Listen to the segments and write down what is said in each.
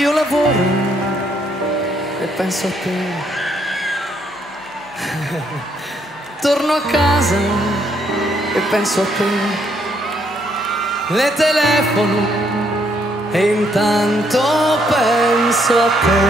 lavoro e penso a te. Torno a casa e penso a te. Le telefono e intanto penso a te.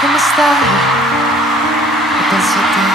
Come stai? E penso a te.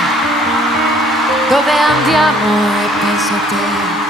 Dove andiamo e penso a te.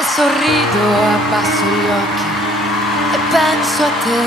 E sorrido, abbasso gli occhi e penso a te.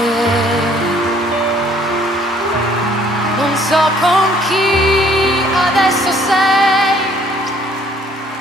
Non so con chi adesso sei,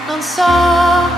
non so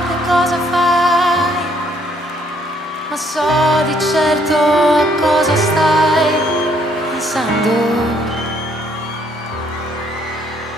che cosa fai, ma so di certo a cosa stai pensando.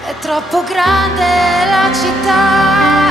È troppo grande la città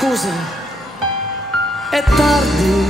Scusa, è tardi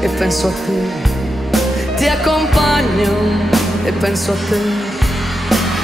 e penso a te, ti accompagno e penso a te.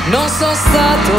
Non sono stato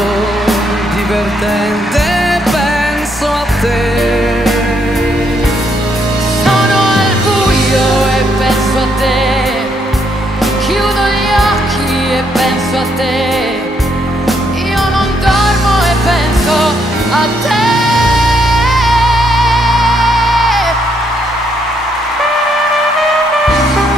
divertente, penso a te.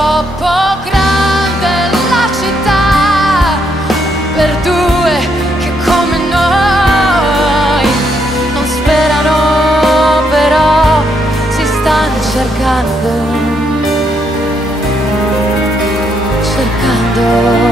Troppo grande la città per due che come noi non sperano, però si stanno cercando, cercando.